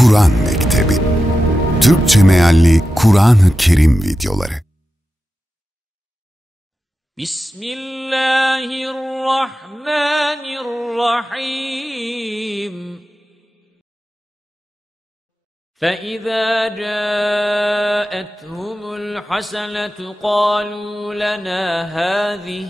Kur'an Mektebi Türkçe mealli Kur'an-ı Kerim videoları Bismillahirrahmanirrahim فَإِذَا جَاءَتْهُمُ الْحَسَنَةُ قَالُوا لَنَا هَذِهِ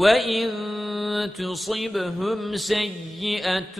وَإِن تُصِبْهُمْ سَيِّئَةٌ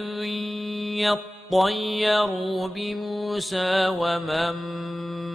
يَطَّيَّرُوا بِمُوسَى وَمَن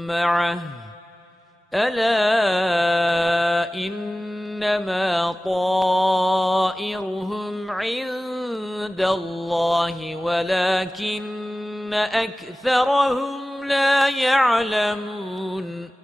مَّعَهُ. أَلَا إِنَّمَا طَائِرُهُمْ عِندَ اللَّهِ وَلَكِنَّ أَكْثَرَهُمْ لَا يَعْلَمُونَ.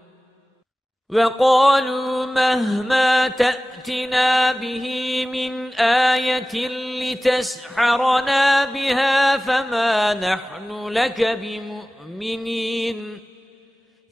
وَقَالُوا مَهْمَا تَأْتِنَا بِهِ مِنْ آيَةٍ لِتَسْحَرَنَا بِهَا فَمَا نَحْنُ لَكَ بِمُؤْمِنِينَ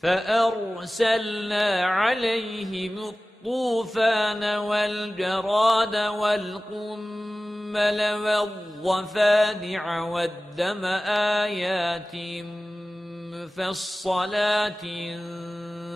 فَأَرْسَلْنَا عَلَيْهِمُ الطُّوفَانَ وَالْجَرَادَ وَالْقُمَّلَ وَالضَّفَادِعَ وَالدَّمَ آيَاتٍ مفصلات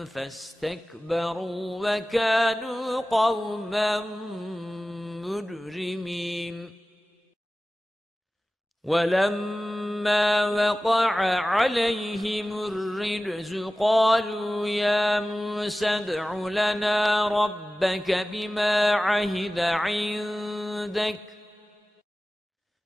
فاستكبروا وكانوا قوما مجرمين. ولما وقع عليهم الرجز قالوا يا موسى ادع لنا ربك بما عهد عندك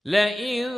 لئن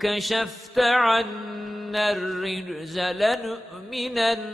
كشفت عنا الرجز لنؤمنن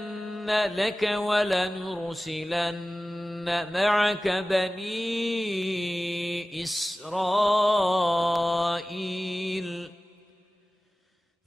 لك ولنرسلن معك بني إسرائيل.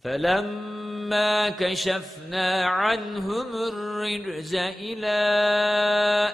فَلَمَّا كَشَفْنَا عَنْهُمُ الرِّجْزَ إِلَى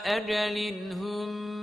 أَجَلٍ هُمْ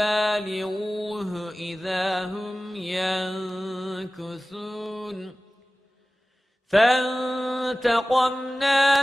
بَالِغُوهُ إِذَا هُمْ يَنكُثُونَ. فَانْتَقَمْنَا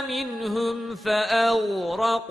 مِنْهُمْ فَأَغْرَقْنَاهُمْ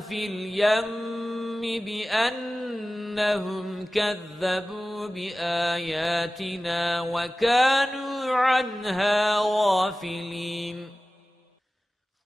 فِي الْيَمِّ بِأَنَّهُمْ كَذَّبُوا بِآيَاتِنَا وَكَانُوا عَنْهَا غَافِلِينَ.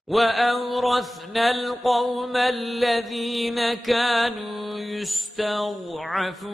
وَأَوْرَثْنَا الْقَوْمَ الَّذِينَ كَانُوا يُسْتَضْعَفُونَ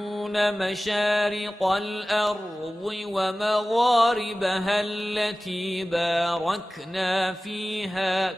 مَشَارِقَ الْأَرْضِ وَمَغَارِبَهَا الَّتِي بَارَكْنَا فِيهَا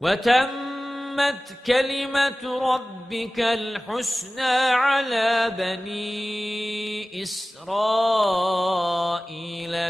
وَتَمَّتْ كَلِمَةُ رَبِّكَ الْحُسْنَى عَلَى بَنِي إِسْرَائِيلَ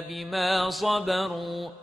بِمَا صَبَرُوا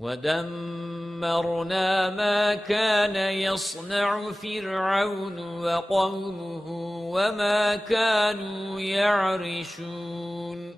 وَدَمَّرْنَا مَا كَانَ يَصْنَعُ فِرْعَوْنُ وَقَوْمُهُ وَمَا كَانُوا يَعْرِشُونَ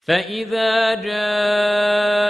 فَإِذَا جَاءَتْهُمُ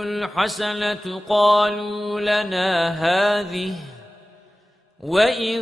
الْحَسَنَةُ قَالُوا لَنَا هَذِهِ وَإِن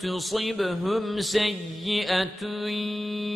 تُصِبْهُمْ سَيِّئَةٌ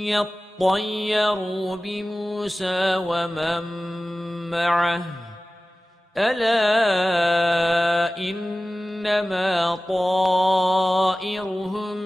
يَطَّيَّرُوا بِمُوسَى وَمَن مَّعَهُ أَلَا إِنَّمَا طَائِرُهُمْ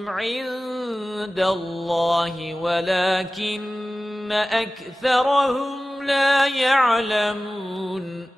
عِندَ اللَّهِ وَلَكِنَّ أَكْثَرَهُمْ لَا يَعْلَمُونَ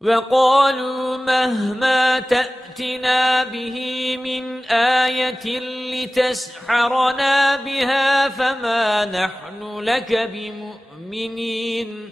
وَقَالُوا مَهْمَا تَأْتِنَا بِهِ مِنْ آيَةٍ لِتَسْحَرَنَا بِهَا فَمَا نَحْنُ لَكَ بِمُؤْمِنِينَ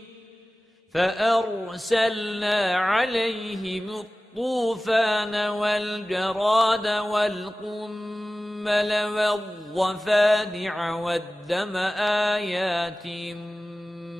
فَأَرْسَلْنَا عَلَيْهِمُ الطُّوفَانَ وَالْجَرَادَ وَالْقُمَّلَ وَالضَّفَادِعَ وَالدَّمَ آيَاتٍ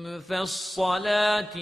مفصلات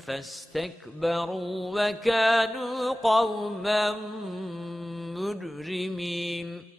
فاستكبروا وكانوا قوما مجرمين.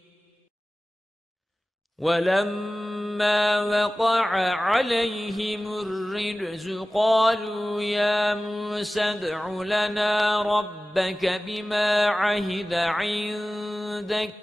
ولما وقع عليهم الرجز قالوا يا موسى ادع لنا ربك بما عهد عندك.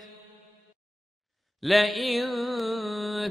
لئن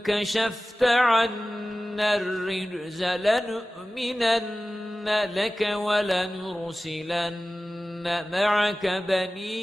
كشفت عنا الرجز لنؤمنن لك ولنرسلن معك بني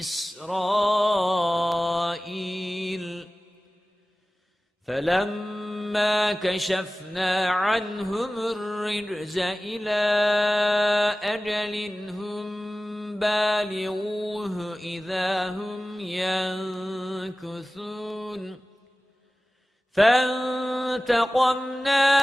إسرائيل فَلَمَّا كَشَفْنَا عَنْهُمُ الرِّجْزَ إِلَى أَجَلٍ هُمْ بَالِغُوهُ إِذَا هُمْ يَنكُثُونَ فَانْتَقَمْنَا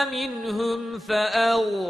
مِنْهُمْ فَأَغْرَقْنَاهُمْ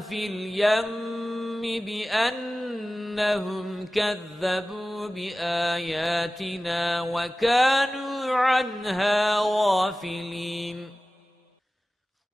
فِي الْيَمِّ بِأَنَّهُمْ كَذَّبُوا بِآيَاتِنَا وَكَانُوا عَنْهَا غَافِلِينَ.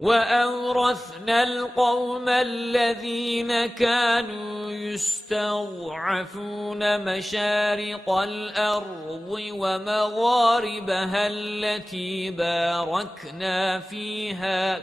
وَأَوْرَثْنَا الْقَوْمَ الَّذِينَ كَانُوا يُسْتَضْعَفُونَ مَشَارِقَ الْأَرْضِ وَمَغَارِبَهَا الَّتِي بَارَكْنَا فِيهَا.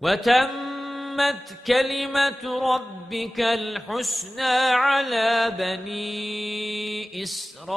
وَتَمَّتْ كَلِمَةُ رَبِّكَ الْحُسْنَى عَلَى بَنِي إِسْرَائِيلَ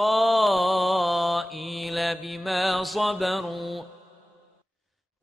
بِمَا صَبَرُوا.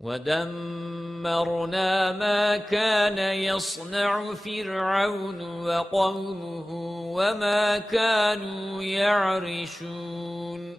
وَدَمَّرْنَا مَا كَانَ يَصْنَعُ فِرْعَوْنُ وَقَوْمُهُ وَمَا كَانُوا يَعْرِشُونَ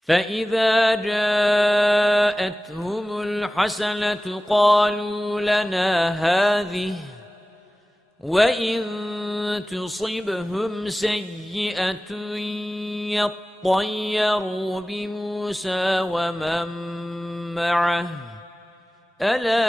فَإِذَا جَاءَتْهُمُ الْحَسَنَةُ قَالُوا لَنَا هَذِهِ وَإِن تُصِبْهُمْ سَيِّئَةٌ يَطَّيَّرُوا بِمُوسَى وَمَن مَّعَهُ أَلَا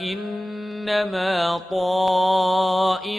إِنَّمَا طَائِرُهُمْ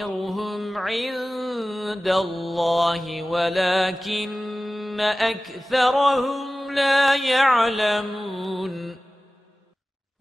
عِندَ اللَّهِ وَلَكِنَّ أَكْثَرَهُمْ لَا يَعْلَمُونَ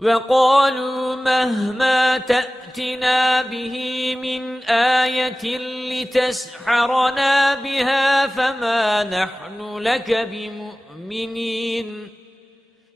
وَقَالُوا مَهْمَا تَأْتِنَا بِهِ مِنْ آيَةٍ لِتَسْحَرَنَا بِهَا فَمَا نَحْنُ لَكَ بِمُؤْمِنِينَ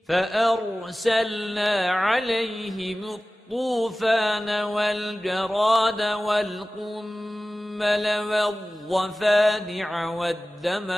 فَأَرْسَلْنَا عَلَيْهِمُ الطُّوفَانَ وَالْجَرَادَ وَالْقُمَّلَ وَالضَّفَادِعَ وَالدَّمَ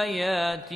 آيَاتٍ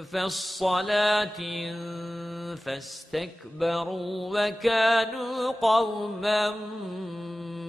مفصلات فاستكبروا وكانوا قوما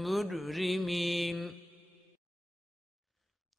مجرمين.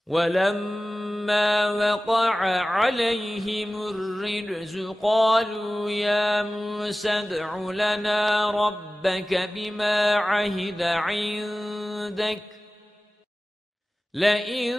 ولما وقع عليهم الرجز قالوا يا موسى ادع لنا ربك بما عهد عندك لئن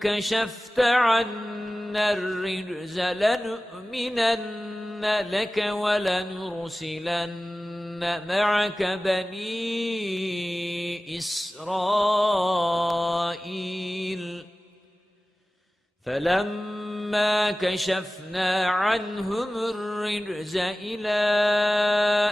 كشفت عنا الرجز لنؤمنن لك ولنرسلن معك بني إسرائيل. فَلَمَّا كَشَفْنَا عَنْهُمُ الرِّجْزَ إِلَى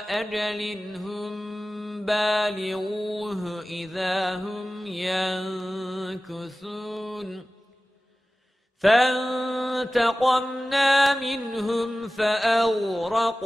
أَجَلٍ هُمْ بَالِغُوهُ إِذَا هُمْ يَنكُثُونَ. فَانْتَقَمْنَا مِنْهُمْ فَأَغْرَقْنَاهُمْ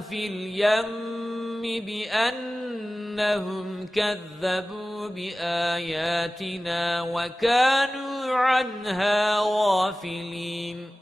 فِي الْيَمِّ بِأَنَّهُمْ كَذَّبُوا بِآيَاتِنَا وَكَانُوا عَنْهَا غَافِلِينَ.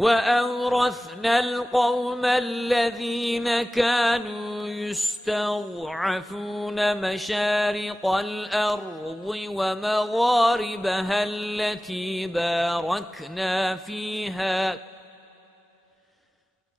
وَأَوْرَثْنَا الْقَوْمَ الَّذِينَ كَانُوا يُسْتَضْعَفُونَ مَشَارِقَ الْأَرْضِ وَمَغَارِبَهَا الَّتِي بَارَكْنَا فِيهَا.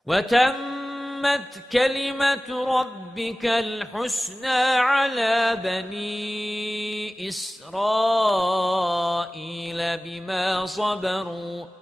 وَتَمَّتْ كَلِمَةُ رَبِّكَ الْحُسْنَى عَلَى بَنِي إِسْرَائِيلَ بِمَا صَبَرُوا.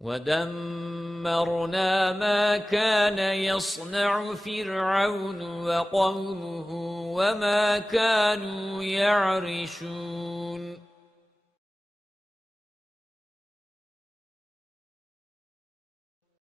وَدَمَّرْنَا مَا كَانَ يَصْنَعُ فِرْعَوْنُ وَقَوْمُهُ وَمَا كَانُوا يَعْرِشُونَ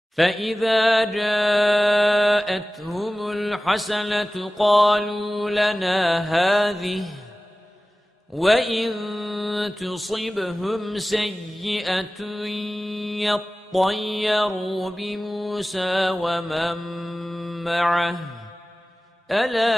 فَإِذَا جَاءَتْهُمُ الْحَسَنَةُ قَالُوا لَنَا هَذِهِ وَإِن تُصِبْهُمْ سَيِّئَةٌ يَطَّيَّرُوا بِمُوسَى وَمَن مَّعَهُ أَلَا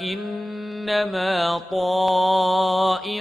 إِنَّمَا طَائِرُهُمْ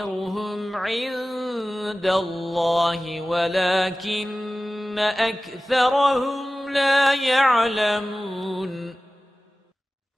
عِندَ اللَّهِ وَلَكِنَّ أَكْثَرَهُمْ لا يعلمون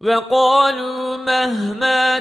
وقالوا مهما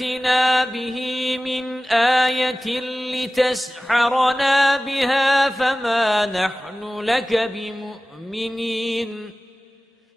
تأتنا به من آية لتسحرنا بها فما نحن لك بمؤمنين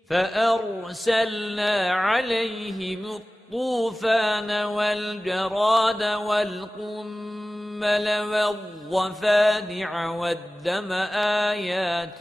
فأرسلنا عليهم الطوفان والجراد والقمل والضفادع والدم آيات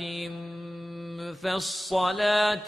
مفصلات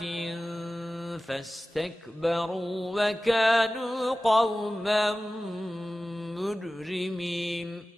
فاستكبروا وكانوا قوما مجرمين.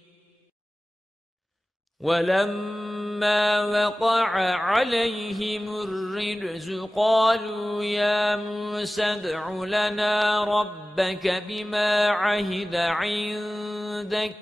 ولما وقع عليهم الرجز قالوا يا موسى ادع لنا ربك بما عهد عندك.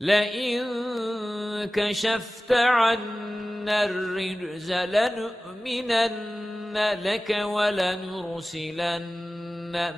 لئن كشفت عنا الرجز لنؤمنن لك ولنرسلن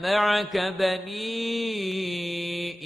معك بني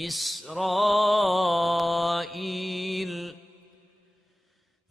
إسرائيل.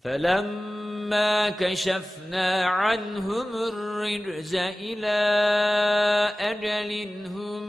فَلَمَّا كَشَفْنَا عَنْهُمُ الرِّجْزَ إِلَى أَجَلٍ هُمْ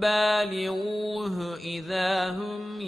بَالِغُوهُ إِذَا هُمْ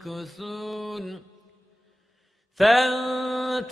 يَنكُثُونَ. فَانْتَقَمْنَا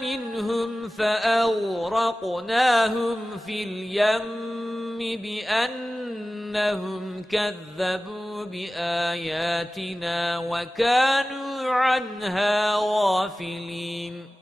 مِنْهُمْ فَأَغْرَقْنَاهُمْ فِي الْيَمِّ بِأَنَّهُمْ كَذَّبُوا بِآيَاتِنَا وَكَانُوا عَنْهَا غَافِلِينَ.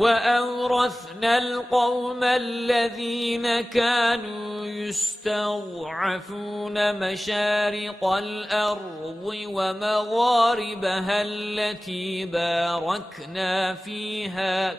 وَأَوْرَثْنَا الْقَوْمَ الَّذِينَ كَانُوا يُسْتَضْعَفُونَ مَشَارِقَ الْأَرْضِ وَمَغَارِبَهَا الَّتِي بَارَكْنَا فِيهَا.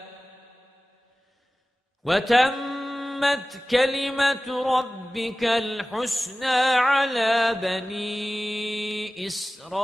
وَتَمَّتْ كَلِمَةُ رَبِّكَ الْحُسْنَى عَلَى بَنِي إِسْرَائِيلَ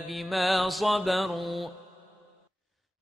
بِمَا صَبَرُوا.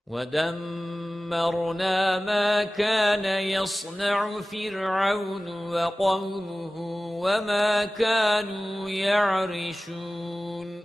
وَدَمَّرْنَا مَا كَانَ يَصْنَعُ فِرْعَوْنُ وَقَوْمُهُ وَمَا كَانُوا يَعْرِشُونَ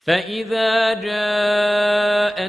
فَإِذَا جَاءَتْهُمُ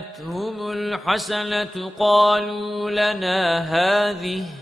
الْحَسَنَةُ قَالُوا لَنَا هَذِهِ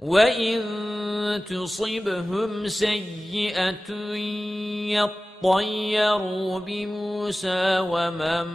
وَإِن تُصِبْهُمْ سَيِّئَةٌ يَطَّيَّرُوا بِمُوسَى وَمَن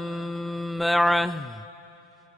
مَّعَهُ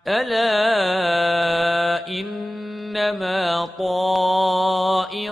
أَلَا إِنَّمَا طَائِرُهُمْ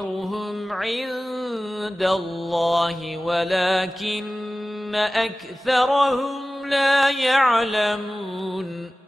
عِندَ اللَّهِ وَلَكِنَّ أَكْثَرَهُمْ لَا يَعْلَمُونَ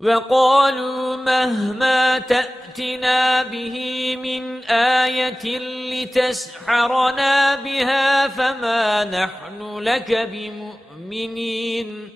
وَقَالُوا مَهْمَا تَأْتِنَا بِهِ مِنْ آيَةٍ لِتَسْحَرَنَا بِهَا فَمَا نَحْنُ لَكَ بِمُؤْمِنِينَ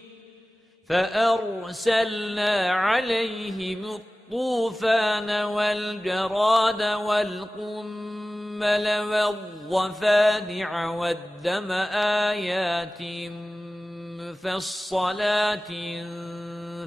فَأَرْسَلْنَا عَلَيْهِمُ الطُّوفَانَ وَالْجَرَادَ وَالْقُمَّلَ وَالضَّفَادِعَ وَالدَّمَ آيَاتٍ مفصلات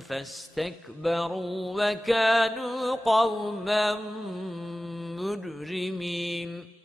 فاستكبروا وكانوا قوما مجرمين.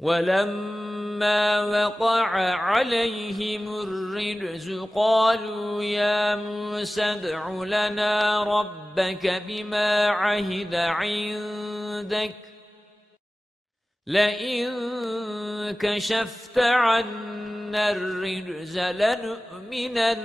ولما وقع عليهم الرجز قالوا يا موسى ادع لنا ربك بما عهد عندك لئن كشفت عنا الرجز لنؤمنن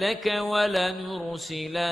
لك ولنرسلن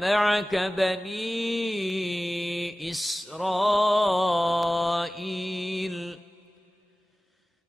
معك بني إسرائيل.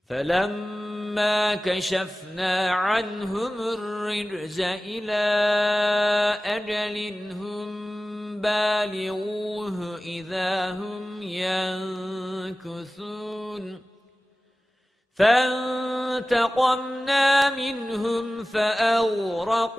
فَلَمَّا كَشَفْنَا عَنْهُمُ الرِّجْزَ إِلَى أَجَلٍ هُمْ بَالِغُوهُ إِذَا هُمْ يَنكُثُونَ فَانْتَقَمْنَا مِنْهُمْ فَأَغْرَقْنَاهُمْ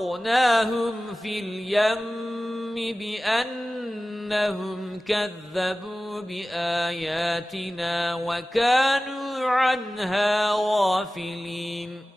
فِي الْيَمِّ بِأَنَّهُمْ كَذَّبُوا بِآيَاتِنَا وَكَانُوا عَنْهَا غَافِلِينَ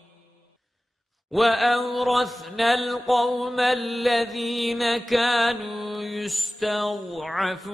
وَأَوْرَثْنَا الْقَوْمَ الَّذِينَ كَانُوا يُسْتَضْعَفُونَ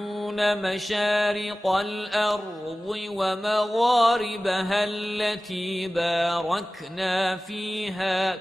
مَشَارِقَ الْأَرْضِ وَمَغَارِبَهَا الَّتِي بَارَكْنَا فِيهَا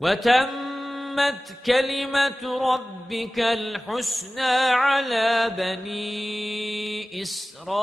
وَتَمَّتْ كَلِمَةُ رَبِّكَ الْحُسْنَى عَلَى بَنِي إِسْرَائِيلَ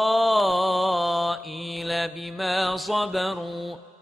بِمَا صَبَرُوا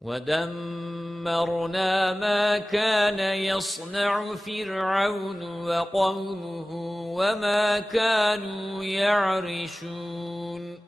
وَدَمَّرْنَا مَا كَانَ يَصْنَعُ فِرْعَوْنُ وَقَوْمُهُ وَمَا كَانُوا يَعْرِشُونَ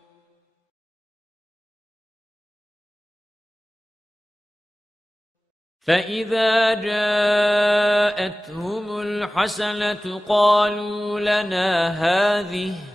فَإِذَا جَاءَتْهُمُ الْحَسَنَةُ قَالُوا لَنَا هَذِهِ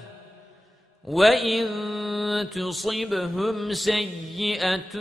وَإِن تُصِبْهُمْ سَيِّئَةٌ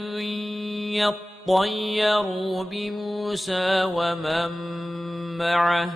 يَطَّيَّرُوا بِمُوسَى وَمَن مَّعَهُ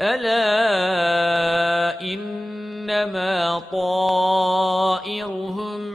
أَلَا إِنَّمَا طَائِرُهُمْ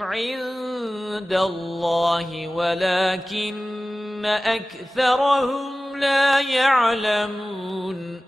عِندَ اللَّهِ وَلَكِنَّ أَكْثَرَهُمْ لَا يَعْلَمُونَ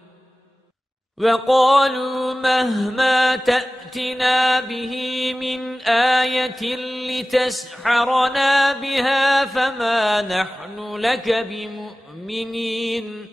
وَقَالُوا مَهْمَا تَأْتِنَا بِهِ مِنْ آيَةٍ لِتَسْحَرَنَا بِهَا فَمَا نَحْنُ لَكَ بِمُؤْمِنِينَ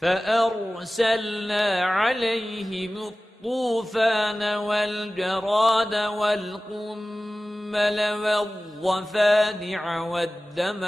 فَأَرْسَلْنَا عَلَيْهِمُ الطُّوفَانَ وَالْجَرَادَ وَالْقُمَّلَ وَالضَّفَادِعَ وَالدَّمَ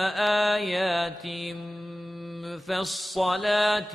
آيَاتٍ مفصلات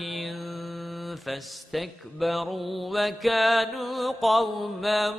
فاستكبروا وكانوا قوما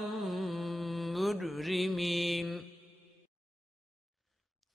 مجرمين.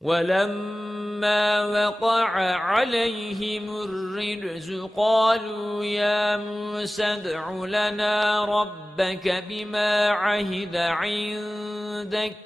ولما وقع عليهم الرجز قالوا يا موسى ادع لنا ربك بما عهد عندك.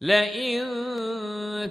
لئن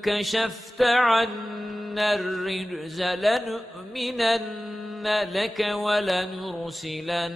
كشفت عنا الرجز لنؤمنن لك ولنرسلن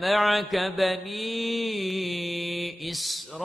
معك بني إسرائيل.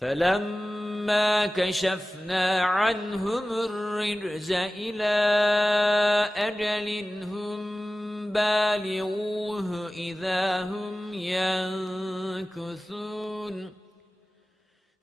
فَلَمَّا كَشَفْنَا عَنْهُمُ الرِّجْزَ إِلَى أَجَلٍ هُمْ بَالِغُوهُ إِذَا هُمْ يَنكُثُونَ.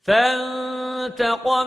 فَانْتَقَمْنَا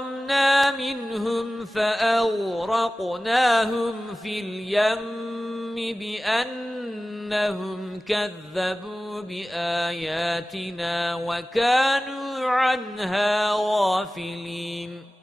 مِنْهُمْ فَأَغْرَقْنَاهُمْ فِي الْيَمِّ بِأَنَّهُمْ كَذَّبُوا بِآيَاتِنَا وَكَانُوا عَنْهَا غَافِلِينَ.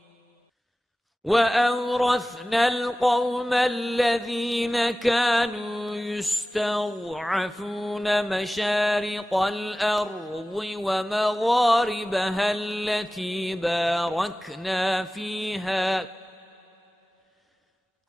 وَأَوْرَثْنَا الْقَوْمَ الَّذِينَ كَانُوا يُسْتَضْعَفُونَ مَشَارِقَ الْأَرْضِ وَمَغَارِبَهَا الَّتِي بَارَكْنَا فِيهَا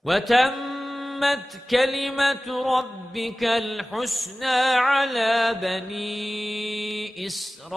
وَتَمَّتْ كَلِمَةُ رَبِّكَ الْحُسْنَى عَلَى بَنِي إِسْرَائِيلَ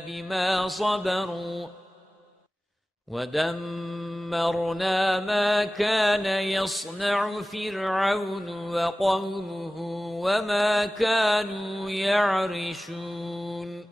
بِمَا صَبَرُوا وَدَمَّرْنَا مَا كَانَ يَصْنَعُ فِرْعَوْنُ وَقَوْمُهُ وَمَا كَانُوا يَعْرِشُونَ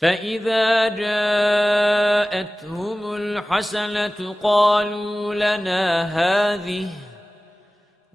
فَإِذَا جَاءَتْهُمُ الْحَسَنَةُ قَالُوا لَنَا هَذِهِ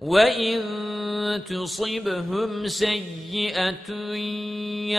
وَإِن تُصِبْهُمْ سَيِّئَةٌ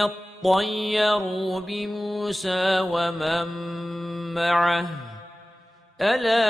يَطَّيَّرُوا بِمُوسَى وَمَن مَّعَهُ أَلَا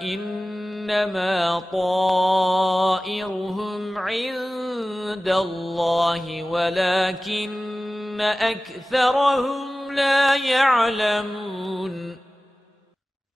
إِنَّمَا طَائِرُهُمْ عِندَ اللَّهِ وَلَكِنَّ أَكْثَرَهُمْ لَا يَعْلَمُونَ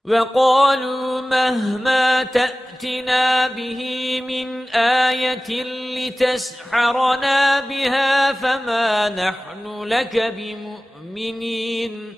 وَقَالُوا مَهْمَا تَأْتِنَا بِهِ مِنْ آيَةٍ لِتَسْحَرَنَا بِهَا فَمَا نَحْنُ لَكَ بِمُؤْمِنِينَ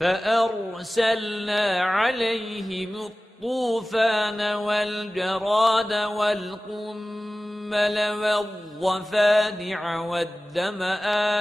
فَأَرْسَلْنَا عَلَيْهِمُ الطُّوفَانَ وَالْجَرَادَ وَالْقُمَّلَ وَالضَّفَادِعَ وَالدَّمَ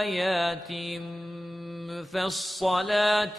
آيَاتٍ مفصلات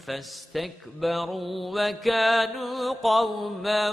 فاستكبروا وكانوا قوما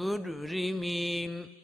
مجرمين.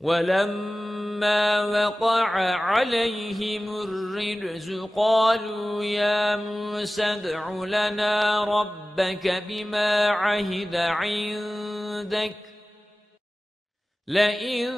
ولما وقع عليهم الرجز قالوا يا موسى ادع لنا ربك بما عهد عندك لئن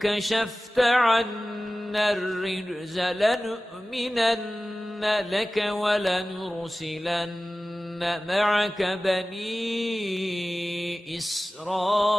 كشفت عنا الرجز لنؤمنن لك ولنرسلن معك بني إسرائيل.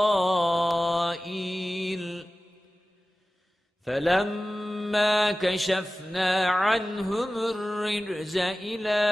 فَلَمَّا كَشَفْنَا عَنْهُمُ الرِّجْزَ إِلَى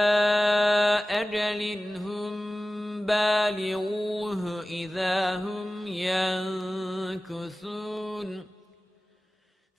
أَجَلٍ هُمْ بَالِغُوهُ إِذَا هُمْ يَنكُثُونَ.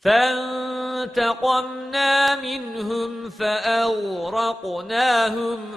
فَانْتَقَمْنَا مِنْهُمْ فَأَغْرَقْنَاهُمْ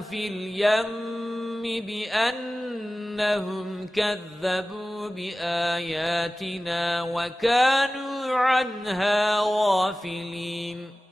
فِي الْيَمِّ بِأَنَّهُمْ كَذَّبُوا بِآيَاتِنَا وَكَانُوا عَنْهَا غَافِلِينَ.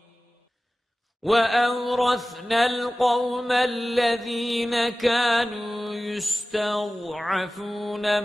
وَأَوْرَثْنَا الْقَوْمَ الَّذِينَ كَانُوا يُسْتَضْعَفُونَ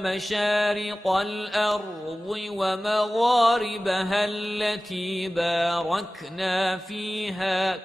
مَشَارِقَ الْأَرْضِ وَمَغَارِبَهَا الَّتِي بَارَكْنَا فِيهَا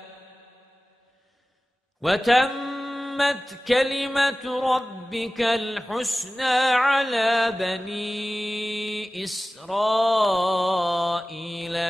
وَتَمَّتْ كَلِمَةُ رَبِّكَ الْحُسْنَى عَلَى بَنِي إِسْرَائِيلَ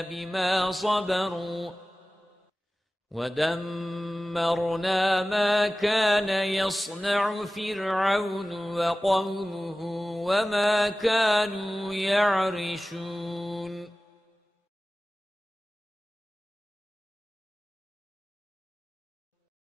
بِمَا صَبَرُوا وَدَمَّرْنَا مَا كَانَ يَصْنَعُ فِرْعَوْنُ وَقَوْمُهُ وَمَا كَانُوا يَعْرِشُونَ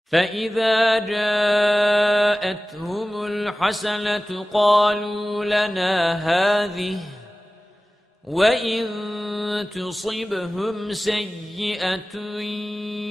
فَإِذَا جَاءَتْهُمُ الْحَسَنَةُ قَالُوا لَنَا هَذِهِ وَإِن تُصِبْهُمْ سَيِّئَةٌ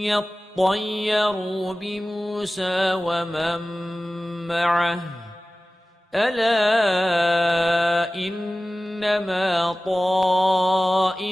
يَطَّيَّرُوا بِمُوسَى وَمَن مَّعَهُ أَلَا إِنَّمَا طَائِرُهُمْ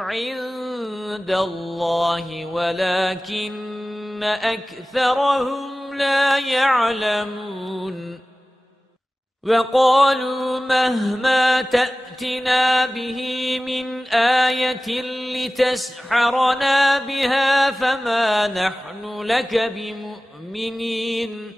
عِندَ اللَّهِ وَلَكِنَّ أَكْثَرَهُمْ لَا يَعْلَمُونَ وَقَالُوا مَهْمَا تَأْتِنَا بِهِ مِنْ آيَةٍ لِتَسْحَرَنَا بِهَا فَمَا نَحْنُ لَكَ بِمُؤْمِنِينَ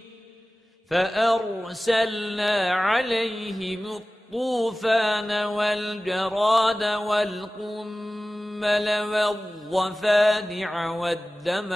فَأَرْسَلْنَا عَلَيْهِمُ الطُّوفَانَ وَالْجَرَادَ وَالْقُمَّلَ وَالضَّفَادِعَ وَالدَّمَ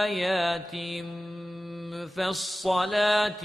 آيَاتٍ مفصلات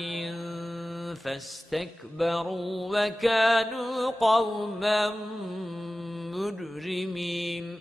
فاستكبروا وكانوا قوما مجرمين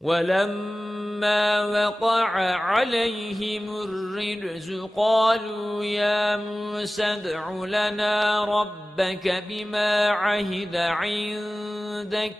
ولما وقع عليهم الرجز قالوا يا موسى ادع لنا ربك بما عهد عندك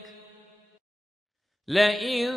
لئن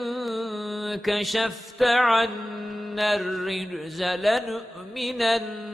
كشفت عنا الرجز لنؤمنن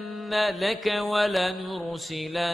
لك ولنرسلن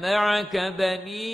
معك بني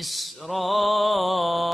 إسرائيل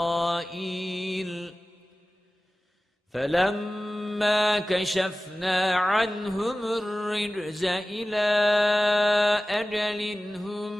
فَلَمَّا كَشَفْنَا عَنْهُمُ الرِّجْزَ إِلَى أَجَلٍ هُمْ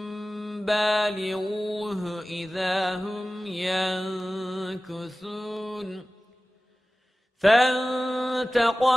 بَالِغُوهُ إِذَا هُمْ يَنكُثُونَ فَانْتَقَمْنَا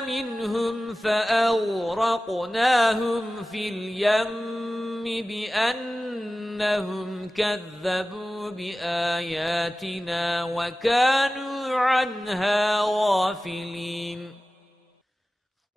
مِنْهُمْ فَأَغْرَقْنَاهُمْ فِي الْيَمِّ بِأَنَّهُمْ كَذَّبُوا بِآيَاتِنَا وَكَانُوا عَنْهَا غَافِلِينَ.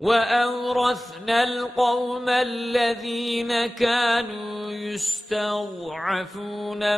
وَأَوْرَثْنَا الْقَوْمَ الَّذِينَ كَانُوا يُسْتَضْعَفُونَ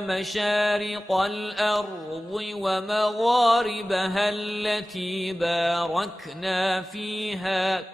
مَشَارِقَ الْأَرْضِ وَمَغَارِبَهَا الَّتِي بَارَكْنَا فِيهَا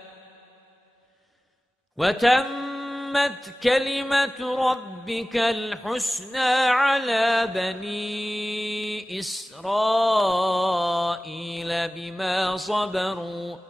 وَتَمَّتْ كَلِمَةُ رَبِّكَ الْحُسْنَى عَلَى بَنِي إِسْرَائِيلَ بِمَا صَبَرُوا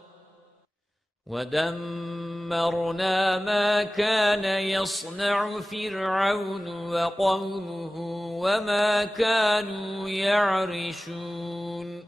وَدَمَّرْنَا مَا كَانَ يَصْنَعُ فِرْعَوْنُ وَقَوْمُهُ وَمَا كَانُوا يَعْرِشُونَ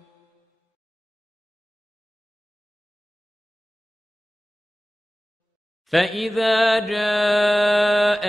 فَإِذَا جَاءَتْهُمُ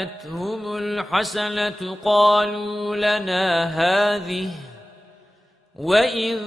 الْحَسَنَةُ قَالُوا لَنَا هَذِهِ وَإِن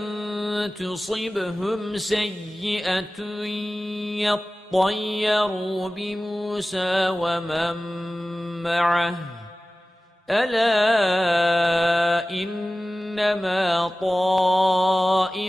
تُصِبْهُمْ سَيِّئَةٌ يَطَّيَّرُوا بِمُوسَى وَمَن مَّعَهُ أَلَا إِنَّمَا طَائِرُهُمْ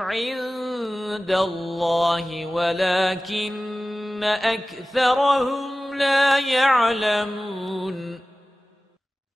عِندَ اللَّهِ وَلَكِنَّ أَكْثَرَهُمْ لَا يَعْلَمُونَ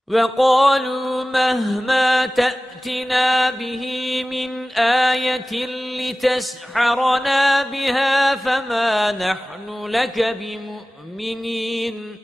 وَقَالُوا مَهْمَا تَأْتِنَا بِهِ مِنْ آيَةٍ لِتَسْحَرَنَا بِهَا فَمَا نَحْنُ لَكَ بِمُؤْمِنِينَ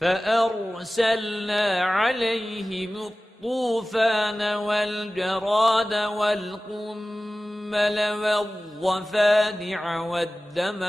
فَأَرْسَلْنَا عَلَيْهِمُ الطُّوفَانَ وَالْجَرَادَ وَالْقُمَّلَ وَالضَّفَادِعَ وَالدَّمَ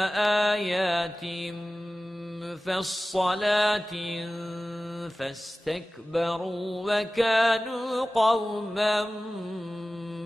آيَاتٍ مُفَصَّلَاتٍ فَاسْتَكْبَرُوا وَكَانُوا قَوْمًا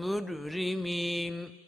مُجْرِمِينَ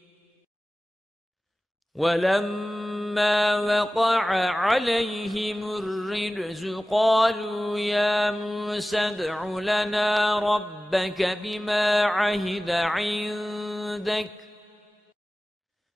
وَلَمَّا وَقَعَ عَلَيْهِمُ الرِّجْزُ قَالُوا يَا مُوسَى ادْعُ لَنَا رَبَّكَ بِمَا عَهِدَ عِندَكَ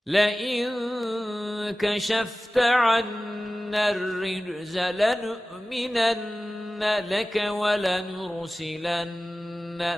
لَئِن كَشَفْتَ عَنَّا الرِّجْزَ لَنُؤْمِنَنَّ لَكَ وَلَنُرْسِلَنَّ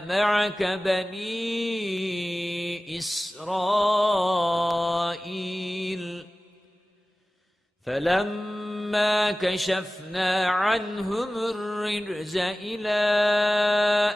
مَعَكَ بَنِي إِسْرَائِيلَ. فَلَمَّا كَشَفْنَا عَنْهُمُ الرِّجْزَ إِلَى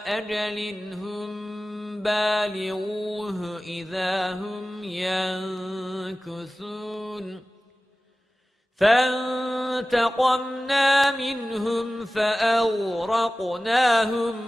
أَجَلٍ هُمْ بالغوه إذا هم ينكثون. فانتقمنا منهم فأورقناهم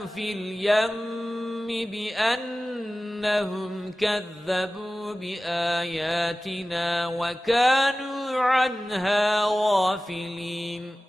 في اليم بأنهم كذبوا بآياتنا وكانوا عنها غافلين.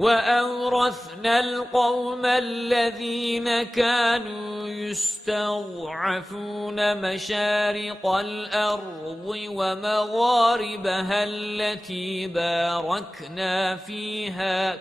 وَأَوْرَثْنَا الْقَوْمَ الَّذِينَ كَانُوا يُسْتَضْعَفُونَ مَشَارِقَ الْأَرْضِ وَمَغَارِبَهَا الَّتِي بَارَكْنَا فِيهَا.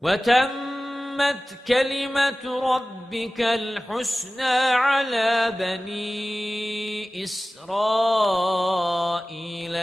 وَتَمَّتْ كَلِمَةُ رَبِّكَ الْحُسْنَى عَلَى بَنِي إِسْرَائِيلَ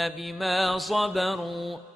بِمَا صَبَرُوا.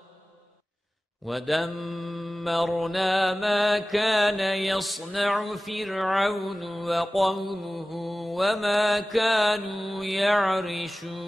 وَدَمَّرْنَا مَا كَانَ يَصْنَعُ فِرْعَوْنُ وَقَوْمُهُ وَمَا كَانُوا يَعْرِشُونَ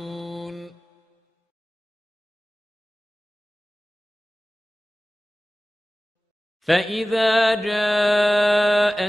فَإِذَا جَاءَتْهُمُ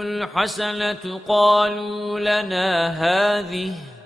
الْحَسَنَةُ قَالُوا لَنَا هَذِهِ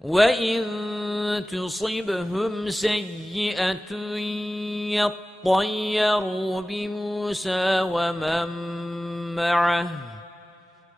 وَإِن تُصِبْهُمْ سَيِّئَةٌ يَطَّيَّرُوا بِمُوسَى وَمَن مَّعَهُ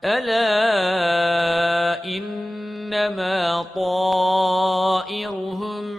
أَلَا إِنَّمَا طَائِرُهُمْ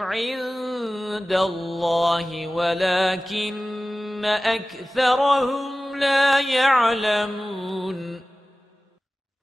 عِندَ اللَّهِ وَلَكِنَّ أَكْثَرَهُمْ لَا يَعْلَمُونَ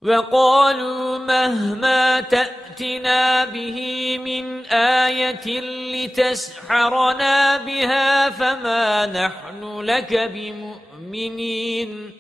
وَقَالُوا مَهْمَا تَأْتِنَا بِهِ مِنْ آيَةٍ لِتَسْحَرَنَا بِهَا فَمَا نَحْنُ لَكَ بِمُؤْمِنِينَ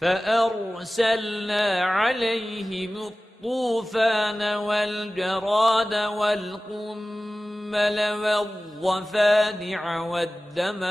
فَأَرْسَلْنَا عَلَيْهِمُ الطُّوفَانَ وَالْجَرَادَ وَالْقُمَّلَ وَالضَّفَادِعَ وَالدَّمَ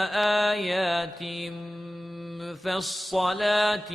آيَاتٍ مُفَصَّلَاتٍ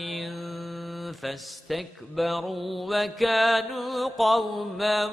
فَاسْتَكْبَرُوا وَكَانُوا قَوْمًا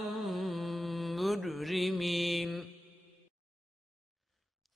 مُجْرِمِينَ.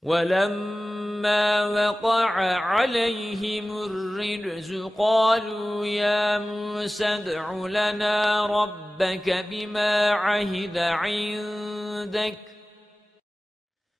وَلَمَّا وَقَعَ عَلَيْهِمُ الرِّجْزُ قَالُوا يَا مُوسَى ادْعُ لَنَا رَبَّكَ بِمَا عَهِدَ عِندَكَ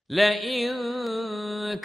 لَئِن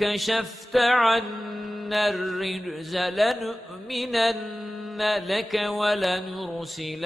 كَشَفْتَ عَنَّا الرِّجْزَ لَنُؤْمِنَنَّ لَكَ وَلَنُرْسِلَنَّ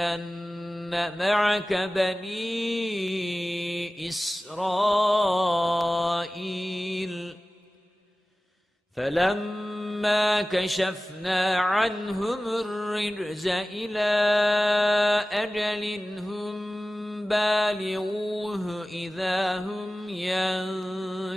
مَعَكَ بَنِي إِسْرَائِيلَ. فَلَمَّا كَشَفْنَا عَنْهُمُ الرِّجْزَ إِلَى أَجَلٍ هُمْ بَالِغُوهُ إِذَا هُمْ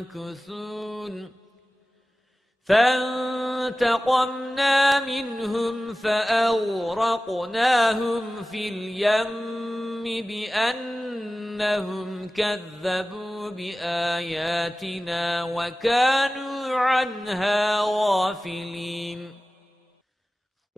يَنكُثُونَ فَانْتَقَمْنَا مِنْهُمْ فَأَغْرَقْنَاهُمْ فِي الْيَمِّ بِأَنَّهُمْ كَذَّبُوا بِآيَاتِنَا وَكَانُوا عَنْهَا غَافِلِينَ.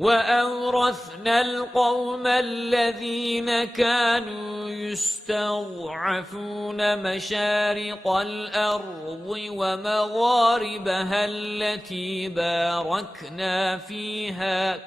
وَأَوْرَثْنَا الْقَوْمَ الَّذِينَ كَانُوا يُسْتَضْعَفُونَ مَشَارِقَ الْأَرْضِ وَمَغَارِبَهَا الَّتِي بَارَكْنَا فِيهَا.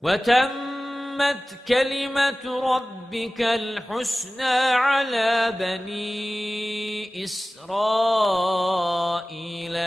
وَتَمَّتْ كَلِمَةُ رَبِّكَ الْحُسْنَى عَلَى بَنِي إِسْرَائِيلَ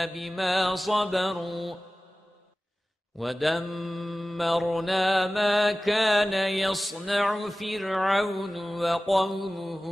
بِمَا صَبَرُوا. وَدَمَّرْنَا مَا كَانَ يَصْنَعُ فِرْعَوْنُ وَقَوْمُهُ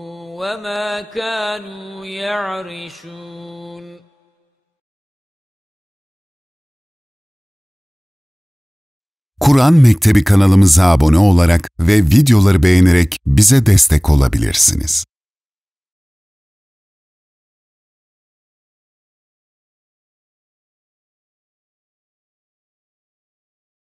وَمَا كَانُوا يَعْرِشُونَ Kur'an Mektebi kanalımıza abone olarak ve videoları beğenerek bize destek olabilirsiniz.